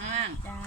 น้องจ้า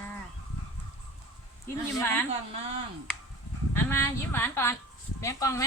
ยิ้มยิ้มหวานกล้องน้องหันมายิ้มหวานก่อนแบงกล้องไหม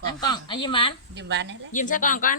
แบงกล้องอะยิ้มหวานยิ้มหวานนี่แหละยิ้มใส่กล้องก่อน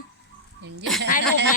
ยิ้มยิ้มถ่ายรูปไหม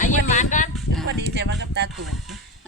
อะยิ้มหวานก่อนพอดีแต่ว่ากับตาตุ่ม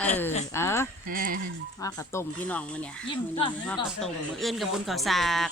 เออเออว่ากระต้มพี่น้องมื้อเนี่ยยิ้มมื้อก่อนนี้ว่ากระต้มมื้ออื่นกับบุญข้าวสาก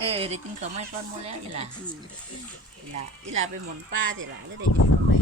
เออได้กินข้าวไม้ก้อนหมูแล้วอีหล่ะอืมอีหล่ะอีหล่ะไปหมุนป้าสิหล่ะแล้วได้กินข้าวไม้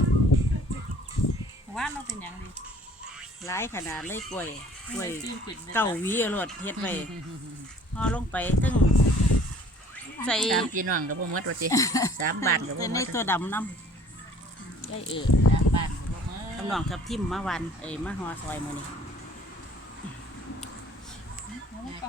ว่าเราเป็นอย่างไร หลายขนาดเลยกล้วยกล้วยตีนปิดเก้าหวีเอารถเฮ็ดไว้ห่อลงไปถึงใส่สามพี่น้องกับพ่อมดว่าสิสามบาทกับพ่ใส่อมในดตัวดำน้ำได้เออสามบาทกับพ่อมดกำนองทับทิมมาวันเอ้ยมาห่อซอยมื้อนี้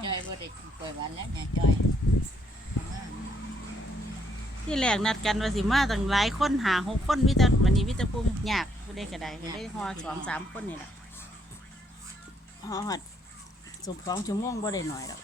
จอยบ่ได้กินกล้วยหวานแล้วเนี่ยจอยที่แรกนัดกันว่าสิมาตั้งหลายคนหาหกคนมีแต่วันนี้มีแต่พุ่งยากผู้ใดก็ได้ก็ได้ห่อสองสามคนนี่แหละ ห่อหอดสมสองชั่วโมงบ่ได้หน่อยดอก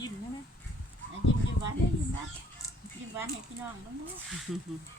ยิ้มใช่ไหมอะยิ้มยิ้มหวานเลยยิ้มหวานยิ้มหวานให้พี่น้องบ้างเนาะ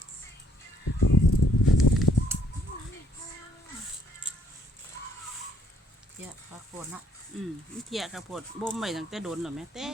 เยอะปลาโคนเนาะอืมมันเทียกระโพดบ่มไว้ตั้งแต่โดนหรอแม่แต่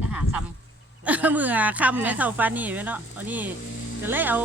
ก็หาคมือหาคำแม่เท่าฟ้านี่แม่เนาะอันนี้ก็เลยเอา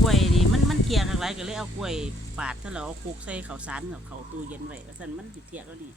กล้วยนี่มันมันเทียกอะไรก็เลยเอากล้วยปาดซะแล้วเอาคลุกใส่ข้าวสารกับข้าวตู้เย็นไว้ว่าซั่นมันสิเทียกแล้วนี่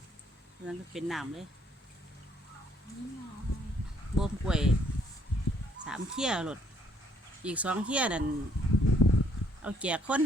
นั้นก็เป็นน้ำเลยบ่มกล้วยสามเที่ยรถอีกสองเที่ยนั่นเอาแจกคน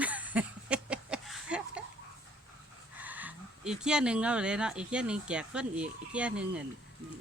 อีกเที่ยหนึ่งเอาเลยเนาะอีกเที่ยหนึ่งแจกคนอีกอีกเที่ยหนึ่งอั่น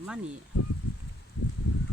มันนี่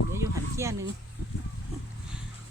เหลืออยู่หันเที่ยหนึ่ง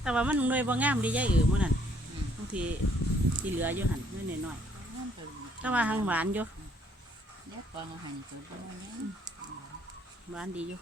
แต่ว่ามันหน่วยบ่งามดีย่ายเอ๋อมื่อนั้นำอืมบางทีที่เหลืออยู่หันน้อยน้อยนั่นเป็นๆแต่ว่าหังหวานอยู่เด็กกองเอาใหันตัวพวกนี้หวานดีอยู่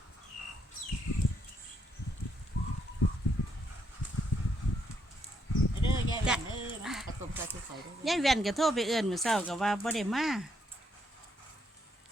เด้อยายแหวนเด้อมาหากระตุมกระตุกใส่เด้อยายแว่นก็โทรไปเอื้อนมื้อเช้าก็ว่าบ่ได้มา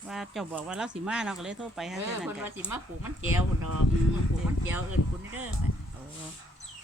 ว่าเจ้าบอกว่าเราสิมาเราก็เลยโทรไปเอหาอเท่านั้นคนก็ว่าสิมาปลูกมันแก้วคุณดอกมาปลูกมันแก้วเอิ้นคุณเด้อบัดโอ้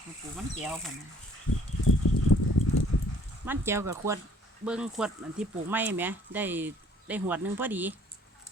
มาปลูกมันแก้วพุ่นน่ะมันแก้วกับขวดเบิ่งขวดอันที่ปลูกไม้แหมได้ได้หวดหนึงพอดี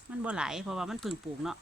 มันบ่หลายเพราะว่ามันเพิ่งปลูกเนาะ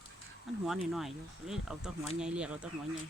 มันหัวน้อยๆอยู่ก็เลยเอาแตัวหัวใหญ่เรียกเอาแตัวหัวใหญ่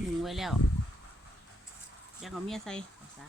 หนึ่งไว้แล้วยังเอาเมียใส่เอาซะ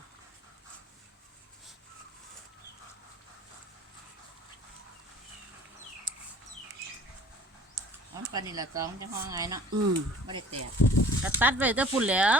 ปานนี่ละตองจังห้องไงเนาะอืมบ่ได้แตกกระตัดไว้แต่พุ่นแหล้ว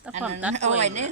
แตะอันพร้อมนั้ตัดนเอาไว้กในล้วย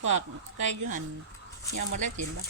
พวกไก่อยู่หั่นเหี่ยวหมดแล้วกินบ่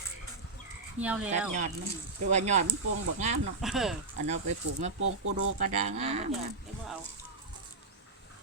เหี่ยวแล้ตัดวยอดมันแต่ว่ายอดมันโป่งบักงามเนาะเอออันเอาไปปลูกมาโป่งกูโดกระดางงามเดี๋ยวเดี๋ยวบ่เอา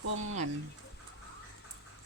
โป่งอัน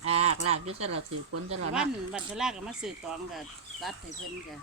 อากลากอยู่สลัดสือคนตลอดวัเนาะนบัดเวลาก็มาซื้อตองก็ตัดให้เพิ่นก็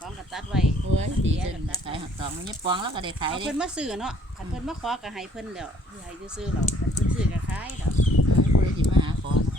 ตองก็ตัดไว้โอ้ยดีจังขายหักตองมันนี่ปองแล้วก็ได้ขายเอาเด้เพิ่นมาซื้อเนาะคันเพิ่นมาขอก็ให้เพิ่นแล้วคือให้ซื้อๆแล้วคันเพิ่นซื้อก็ขายแล้วเออผู้ใดสิมาหาขอเนาะ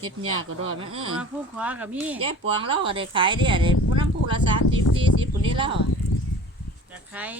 เฮ็ดยากก็ดอยมั้ยเออมาผู้ขอก็มียายปองเราก็ได้ขายเด้เด้ผู้น้ำผู้ละ30 40ปุ่นนี้แล้วก็ขาย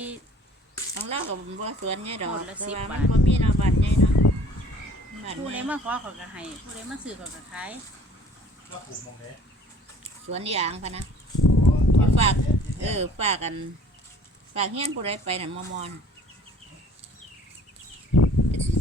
ของเราก็บ่สวนใหญ่ดอกคนละแต่10ว่าบามัทนบ่มีเนาะบ้านใหญ่เนาะบ้านผู้ใหใดญ่ มาขอเขาก็ให้ผู้ใดมาซื้อเขาก็ขายส วนยางพะนะฝากเออฝากกัน ฝากเฮียนผู้ใดไปนั่นมอมอน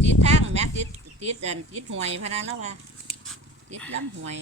ติดทางแม่ติดติดอันติดหวยพะนะแล้วว่าติดลำหวย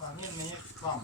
ฝากเงินนี้กล่อง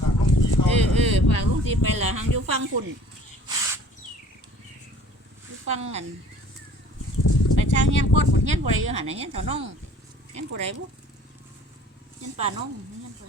ฝากลูกผีเขาเออเออฝากลุงตีไปละหังอยู่ฟังคุณอยู่ฟังอันไปทางเฮียนโคตรผุนเฮียนผู้ใดอยู่หันนะเฮียนเถาน้องเฮียนผู้ใดบุเฮียนป่าน้องเฮียนผู้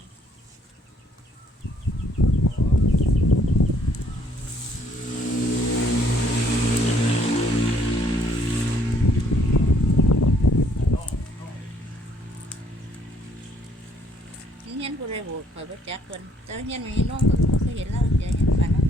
ใดเฮียนผู้ใดบุคอยบ่จักเพิ่นแต่เฮียนมีน้องก็บ่เคยเห็นแล้วยายเฮียนป่าน้อง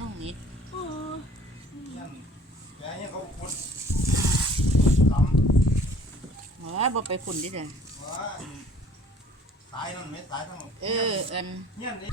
น้องนิดโอ้นั่นยายเนี่ยเขาขุดซ้อ๋อบ่ไปฝุ่นดิเด้อำว่าสสายนั่นไม่สายทั้งเอออันเงี้ยนี่